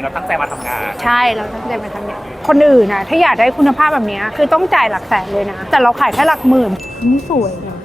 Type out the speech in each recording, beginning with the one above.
นี้เราตั้งใจมาทำงาน ใช่เราตั้งใจมาทำเนี่ยคนอื่นนะถ้าอยากได้คุณภาพแบบเนี้ยคือต้องจ่ายหลักแสนเลยนะ แต่เราขายแค่หลักหมื่นนี่สวยนะ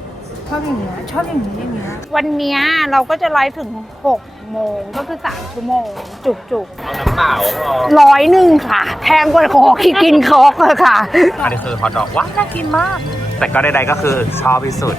ชอบอย่างเงี้ยชอบอย่างนี้อย่างเงี้ยวันเนี้ยเราก็จะไลฟ์ถึง6โมงก็คือ3ชั่วโมง จุกจุกเอาน้ำเปล่าพอๆร้อยหนึ่งค่ะแพงกว่าคอคิดกินคอกเลยค่ะ อันนี้คือฮอทดอกว้าวน่ากินมาก แต่ก็ใดๆก็คือชอบที่สุด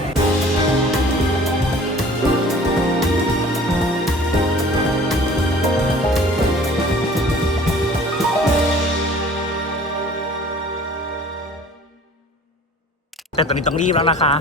แต่ตอนนี้ต้องรีบแล้วนะคะ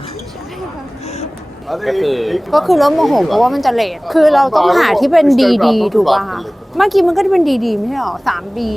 ก็คือก็คือเริ่มโมโหเพราะว่ามันจะเลทคือเราต้องหาที่เป็นดีๆถูกป่ะคะเมื่อกี้มันก็จะเป็นดีๆไม่ใช่หรอสามบี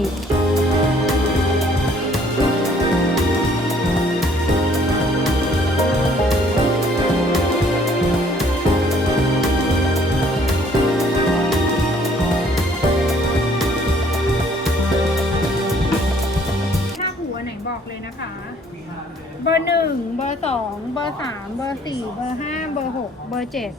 บอร์หนึ่งเบอร์สองเบอร์สามเบอร์สี่เบอร์ห้าเบอร์หกเบอร์เจ็ด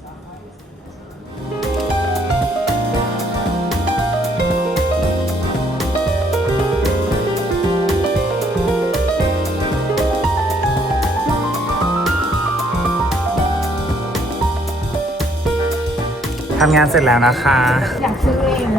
ทำงานเสร็จแล้วนะคะอยากซื้อเอง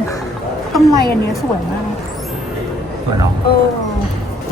กำไรอันเนี้ยสวยมาก สวยเนาะ เออ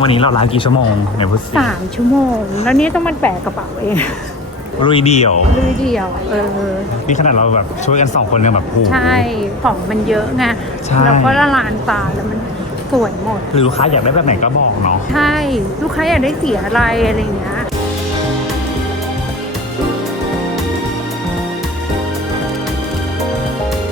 วันนี้เราไลฟ์กี่ชั่วโมงไหนพูดสิสามชั่วโมง แล้วนี่ต้องมันแบกกระเป๋าเองลุยเดี่ยว ลุยเดียว เออ นี่ขนาดเราแบบช่วยกันสองคนกันแบบโอ้โห ใช่ของมันเยอะไงใช่ แล้วก็ละลานตาแล้วมันสวยหมด หรือลูกค้าอยากได้แบบไหนก็บอกเนาะ ใช่ ลูกค้าอยากได้สีอะไรอะไรอย่างเงี้ย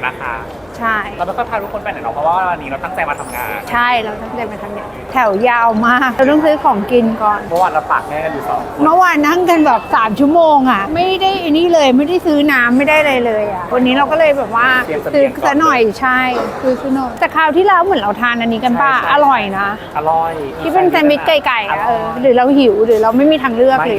แล้วนะคะ ใช่ เราไม่ค่อยพาทุกคนไปไหนเนาะเพราะว่าวันนี้เราตั้งใจมาทำงานใช่เราตั้งใจมาทำเนี่ยแถวยาวมาก เราต้องซื้อของกินก่อน เมื่อวานเราปากแน่กันอยู่สองคนเมื่อวานนั่งกันแบบ3ชั่วโมงอะ ไม่ได้อันนี้เลยไม่ได้ซื้อน้ำไม่ได้อะไรเลยอะวันนี้เราก็เลยแบบว่าซื้อซะหน่อยใช่ซื้อซะหน่อยแต่คราวที่แล้วเหมือนเราทานอันนี้กันป้าอร่อยนะ อร่อยที่เป็นแซนด์วิชไก่ๆอะเออหรือเราหิวหรือเราไม่มีทางเลือกไม่เลย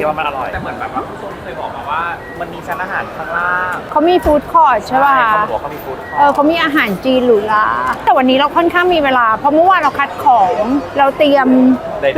คิดว่ามันอร่อยแต่เหมือนแบบว่าทุกคนเคยบอกมาว่า มันมีชั้นอาหารข้างล่างเขามีฟู้ดคอร์ทใช่ป่ะ เขาบอกว่าเขามีฟู้ดคเอออร์ทเขามีอาาหารจีนหรูหราแต่วันนี้เราค่อนข้างมีเวลา เพราะเมื่อวานเราคัดของ เราเตรียม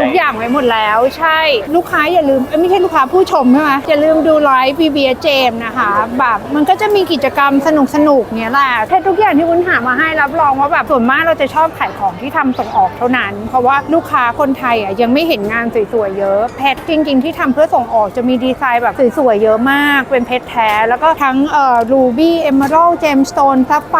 ทุกอย่างไว้หมดแล้วใช่ลูกค้าอย่าลืมเอ้ยไม่ใช่ลูกค้าผู้ชมใช่ไหมอย่าลืมดูไลฟ์บีเบียเจมนะคะแบบมันก็จะมีกิจกรรมสนุกสนุกๆเนี้ยแหละแค่ทุกอย่างที่วุ้นหามาให้รับรองว่าแบบส่วนมากเราจะชอบขายของที่ทำส่งออกเท่านั้น เพราะว่าลูกค้าคนไทยอะยังไม่เห็นงานสวยๆเยอะเพชรจริง ๆ ที่ทำเพื่อส่งออกจะมีดีไซน์แบบสวยๆเยอะมาก เป็นเพชรแท้ แล้วก็ทั้งเอ่อรูบี้เอมเมอรัลเจมสโตนซับไฟ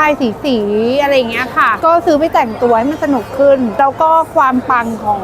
สีสีๆอะไรอย่างเงี้ยค่ะ ก็ซื้อไปแต่งตัวให้มันสนุกขึ้น แล้วก็ความปังของ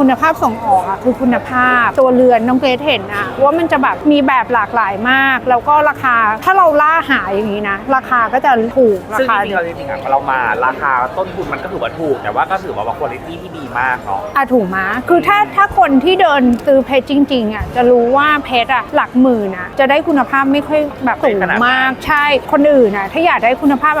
คุณภาพส่งออกอะคือคุณภาพ ตัวเรือนน้องเกรทเห็นอะว่ามันจะแบบมีแบบหลากหลายมาก แล้วก็ราคาถ้าเราล่าหาอย่างนี้นะ ราคาก็จะถูกราซึ่งคาจริงๆเราจริงๆอะเรามาราคาต้นทุนมันก็ถือว่าถูก แต่ว่าก็ถือว่าว่าคุณภาพที่ดีมากเนาะ อะถูกมาคือถ้าถ้าคนที่เดินซื้อเพชรจริงๆอะจะรู้ว่าเพชรอะหลักหมื่นอะจะได้คุณภาพไม่ค่อยแบบสูงมากใช่คนอื่นอะถ้าอยากได้คุณภาพแ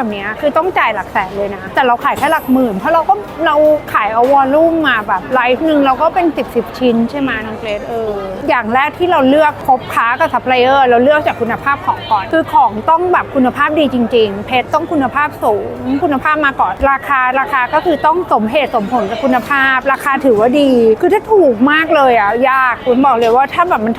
บบเนี้ยคือต้องจ่ายหลักแสนเลยนะ แต่เราขายแค่หลักหมื่น เพราะเราก็เราขายเอาวอลลุ่มมาแบบไลฟ์หนึ่งเราก็เป็น 10บสชิ้นใช่ไหมน้องเกรดเอออย่างแรกที่เราเลือกคบค้ากับซัพพลายเออร์เราเลือกจากคุณภาพของก่อน คือของต้องแบบคุณภาพดีจริง ๆ เพชรต้องคุณภาพสูง คุณภาพมาก่อนราคาราคาก็คือต้องสมเหตุสมผลกับคุณภาพ ราคาถือว่าดี คือถ้าถูกมากเลยอะยากคุณบอกเลยว่าถ้าแบบมัน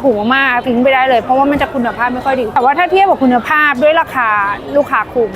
ถูกมากทิ้งไปได้เลย เพราะว่ามันจะคุณภาพไม่ค่อยดี แต่ว่าถ้าเทียบกับคุณภาพด้วยราคาลูกค้าคุ้ม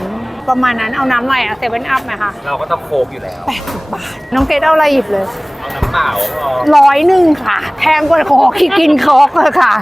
ประมาณนั้นเอาน้ำอะไรอะเซเว่นอัพไหมคะเราก็ต้องโคกอยู่แล้ว80บาท น้องเกรดเอาอะไรหยิบเลยเอาน้ำเปล่าพอร้อยหนึ่งค่ะแพงกว่าคอคิดกินคอกเลยค่ะ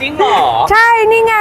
จริงเหรอใช่นี่ไง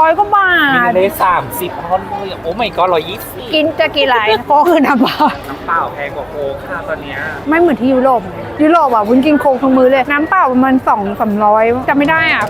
ร้อยกว่าบามีท เลยสามสิบฮอนเลยโอ้ไม่ก็ร้อยยี่สิบกินจะกี่ไหลก็คือน้ำเปล่าน้ำเปล่าแพงกว่าโคกค่ะตอนเนี้ยไม่เหมือนที่ยุโรปไงยุโรปอะวุ้นกินโค้กทุกมื้อเลย น้ำเปล่าประมาณสองสามร้อยจำไม่ได้อะ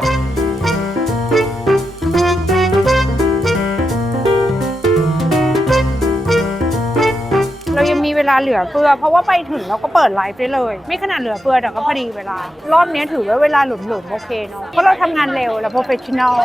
เวลาเหลือเฟือ เพราะว่าไปถึงเราก็เปิดไลฟ์ได้เลย ไม่ขนาดเหลือเฟือแต่ก็พอดีเวลา รอบนี้ถือว่าเวลาหลุมๆโอเคเนาะเพราะเราทำงานเร็วและโปรเฟชชั่นอล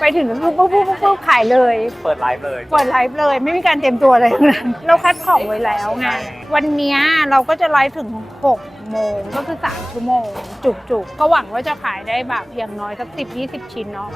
ไปถึงปุ๊บปุ๊บปุ๊บปุ๊บปุ๊บขายเลย เปิดไลฟ์เลย เปิดไลฟ์เลยไม่มีการเตรียมตัวอะไรทั้งนั้นเราคัดของไว้แล้วไงวันนี้เราก็จะไลฟ์ถึง6โมงก็คือ 3 ชั่วโมง จุกๆ ก็หวังว่าจะขายได้แบบอย่างน้อยสัก 10-20 ชิ้นเนาะ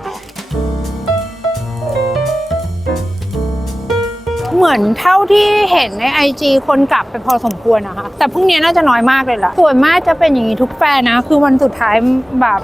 เหมือนเท่าที่เห็นใน IG คนกลับไปพอสมควรนะคะ แต่พรุ่งนี้น่าจะน้อยมากเลยล่ะ ส่วนมากจะเป็นอย่างนี้ทุกแฟนนะ คือวันสุดท้ายแบบ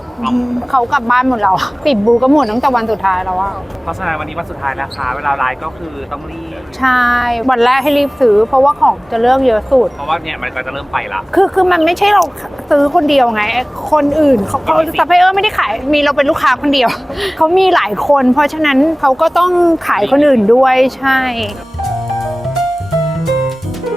เขากลับบ้านหมดแล้วอะปิดบูก็หมดตั้งแต่วันสุดท้ายแล้วอะเพราะฉะนั้นวันนี้วันสุดท้ายนะคะเวลาไลฟ์ก็คือต้องรีบ ใช่ วันแรกให้รีบซื้อ เพราะว่าของจะเลือกเยอะสุด เพราะว่าเนี่ยมันก็จะเริ่มไปละ คือคือมันไม่ใช่เราซื้อคนเดียวไง คนอื่นเขาเขาซัพพลายเออร์ไม่ได้ขาย มีเราเป็นลูกค้าคนเดียว เขามีหลายคน เพราะฉะนั้นเขาก็ต้องขายคนอื่นด้วยใช่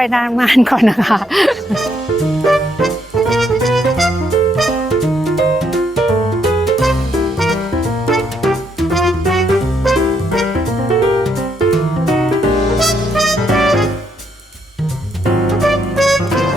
ไปนานงานก่อนนะคะ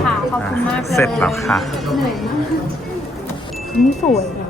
ค่ะขอบคุณมากเลยเสร็จแล้วค่ะเหนื่อยมากนี่สวยนะ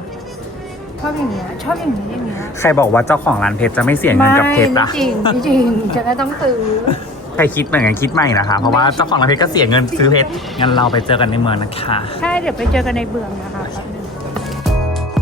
ชอบอย่างเงี้ยชอบอย่างนี้อย่างเงี้ยใครบอกว่าเจ้าของร้านเพชรจะไม่เสียเงินกับเพชรไม่อะจริงไม่จริงจะก็ต้องซื้อ ใครคิดเหมือนกันคิดใหม่นะคะ เพราะว่าเจ้าของร้านเพชรก็เสียเงินซื้อเพชรงั้นเราไปเจอกันในเมืองนะคะ ใช่เดี๋ยวไปเจอกันในเบืองนะคะแป๊บนึง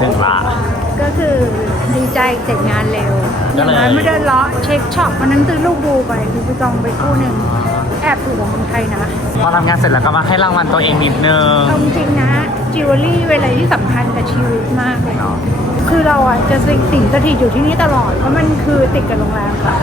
ถึงละก็คือดีใจเสร็จงานเร็วอก็ย่างเลยน้อยไม่เดินเลาะเช็คช็อปวันนั้นซื้อลูกบูไปดูไปจองไปคู่หนึ่งแอบถูกกว่าเมืองไทยนะพอทำงานเสร็จแล้วก็มาให้รางวัลตัวเองนิดนึง เอาจริงๆนะ จิวเวลรี่เป็นอะไรที่สำคัญกับชีวิตมากเลยเนาะคือเราอะจะสิงสิงสถิตอยู่ที่นี่ตลอดเพราะมันคือติดกับโรงแรมค่ะ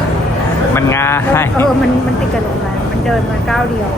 มันง่ายเออมันมันติดกับโรงแรมมันเดินมาก้าวเดียว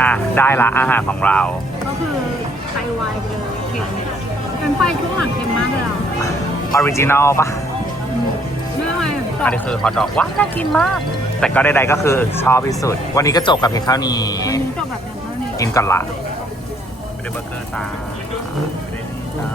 อะได้ละอาหารของเรา ก็คือ ไตวายไปเลยเค็มเป็นไฟช่วงหลังเค็มมากเลยอะออริจินอลปะไม่ไหวอันนี้คือฮอทดอกว้าน่ากินมาก แต่ก็ใดๆก็คือชอบที่สุด วันนี้ก็จบกับเพียงเท่านี้ วันนี้จบแบบนั้นเท่านี้กินก่อนละไม่ได้เบอร์เกอร์จ้าไม่ได้จ้า